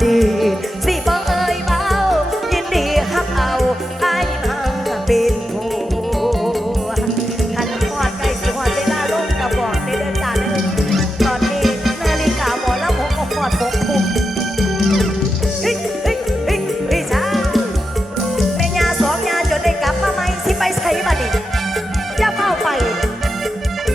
ดี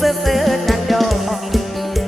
ซื้อซื้อจันโด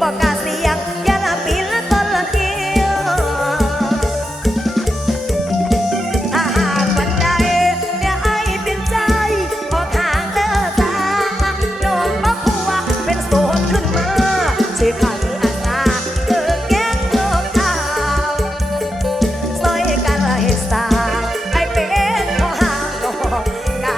บอกกาเสียงยาลาปีละตนละเดียวถ้าหากวันใดเนี่ยไอ้เป็นใจพอทางเดินทางโดนมะพัวเป็นโสดขึ้นมาเสิขา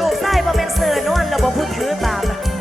ลูกไส้บ่เป็นเสือนวลเราวบ่พูดถือบาป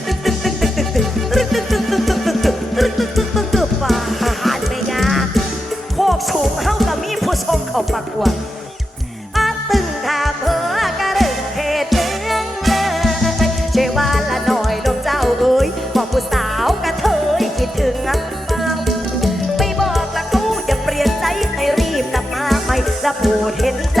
โปรดเห็นใจ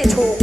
จะถูก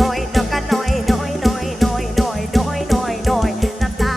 น้อยแล้วก็น้อยน้อยน้อยน้อยน้อยน้อยน้อยน้อยน้ำตา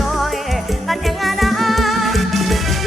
ย้อยกันยังไงนะ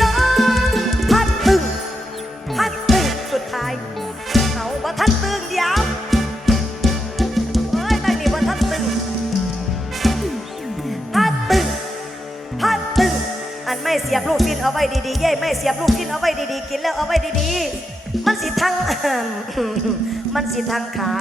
ลมพัดตึงพัดตึงสุดท้ายเอาบ่ทันตึงเดียวเอ้ยตั้งนี่บ่ทันตึงพัดตึงพัดตึงอันไม่เสียบลูกชิ้นเอาไว้ดีๆเย่ไม่เสียบลูกชิ้นเอาไว้ดีๆกินแล้วเอาไว้ดีๆมันสิทั้ง สิทั้งขา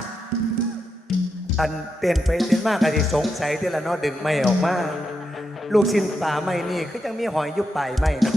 อันเต้นไปเต้นมากอาจจะสงสัยที่ละเนอดึงไม่ออกมาลูกชิ้นปลาไม่นี่คือยังมีหอยอยุบปลายไม่นะ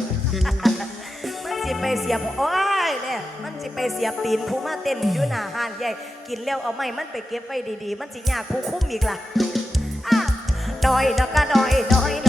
มันสิไปเสียบโอ้ยเนี่ยมันสิไปเสียบตีนผู้มาเต้นอยู่หน้าห้านใหญ่กินแล้วเอาไม้มันไปเก็บไว้ดีๆ มันสิยากผู้คุ้มอีกล่ะอะน้อยนะก็น้อยน้อยน้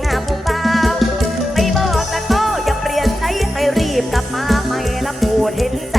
หน้าผู้เบาไปบอกตะโกอย่าเปลี่ยนใจให้รีบกลับมาใหม่ละปรดเห็นใจ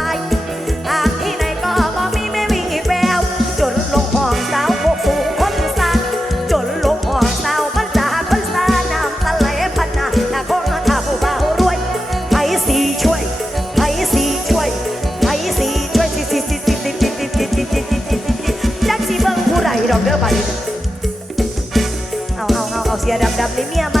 เอาเอาเสียดำดำนี่เมียมา